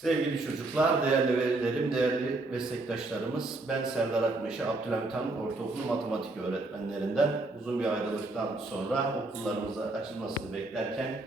Sevgili çocuklar, değerli velilerim, değerli meslektaşlarımız, ben Serdar Akmeşe, Abdülhamit Han Ortaokulu Matematik öğretmenlerinden uzun bir ayrılıktan sonra okullarımıza açılmasını beklerken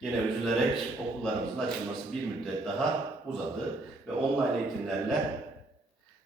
yine üzülerek okullarımızın açılması bir müddet daha uzadı ve online eğitimlerle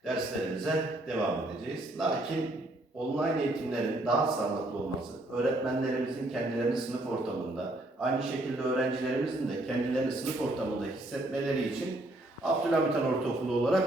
derslerimize devam edeceğiz. Lakin online eğitimlerin daha sağlıklı olması, öğretmenlerimizin kendilerini sınıf ortamında, aynı şekilde öğrencilerimizin de kendilerini sınıf ortamında hissetmeleri için Abdülhamit Han Ortaokulu olarak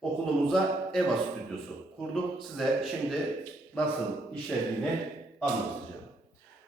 okulumuza EVA stüdyosu kurduk. Size şimdi nasıl işlediğini anlatacağım.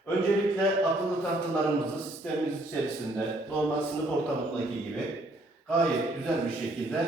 Öncelikle akıllı tahtalarımızı sistemimiz içerisinde normal sınıf ortamındaki gibi gayet güzel bir şekilde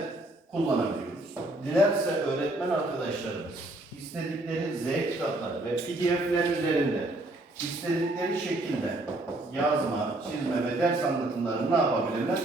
kullanabiliyoruz. Dilerse öğretmen arkadaşlarımız istedikleri Z kitapları ve PDF'ler üzerinde istedikleri şekilde yazma, çizme ve ders anlatımlarını ne yapabilirler?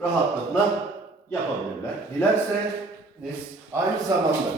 Rahatlıkla yapabilirler. Dilerse biz aynı zamanda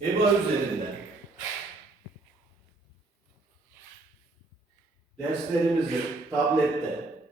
EBA üzerinden derslerimizi tablette,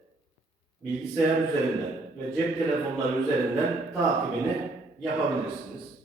bilgisayar üzerinden ve cep telefonları üzerinden takibini yapabilirsiniz.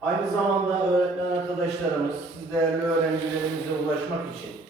Aynı zamanda öğretmen arkadaşlarımız siz değerli öğrencilerimize ulaşmak için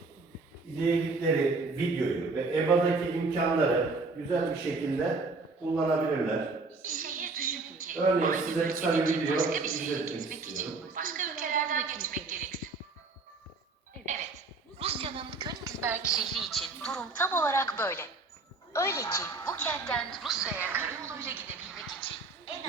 izledikleri videoyu ve EBA'daki imkanları güzel bir şekilde kullanabilirler. Şehir düşününce Örneğin aynı size kısa bir video başka bir şehre izletmek gitmek için istiyorum. başka ülkelerden geçmek gereksin. Evet, Rusya'nın Königsberg şehri için durum tam olarak böyle. Öyle ki bu kentten Rusya'ya karayoluyla az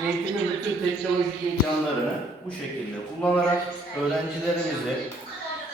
Eğitimin bütün teknolojik imkanlarını bu şekilde kullanarak öğrencilerimize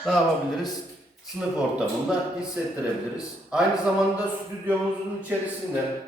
ne yapabiliriz? Sınıf ortamında hissettirebiliriz. Aynı zamanda stüdyomuzun içerisinde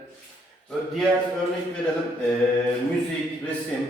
diğer örnek verelim eee, müzik, resim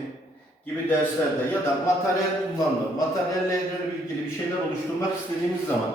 gibi derslerde ya da materyal kullanma, materyallerle ilgili bir şeyler oluşturmak istediğimiz zaman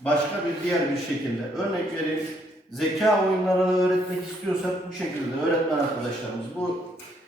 başka bir diğer bir şekilde örnek vereyim zeka oyunlarını öğretmek istiyorsak bu şekilde öğretmen arkadaşlarımız bu e,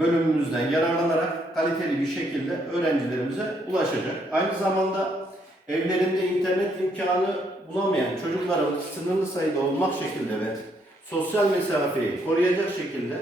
bölümümüzden yararlanarak kaliteli bir şekilde öğrencilerimize ulaşacak. Aynı zamanda evlerinde internet imkanı bulamayan çocukların sınırlı sayıda olmak şekilde ve sosyal mesafeyi koruyacak şekilde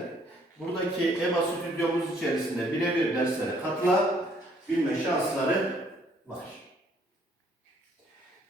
buradaki EBA stüdyomuz içerisinde birebir derslere katılabilme şansları var.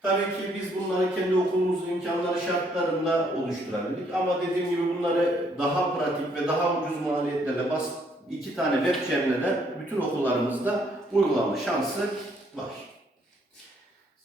Tabii ki biz bunları kendi okulumuzun imkanları şartlarında oluşturabildik ama dediğim gibi bunları daha pratik ve daha ucuz maliyetlerle bas iki tane web çevreleri bütün okullarımızda uygulama şansı var.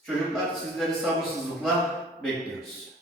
Çocuklar sizleri sabırsızlıkla bekliyoruz.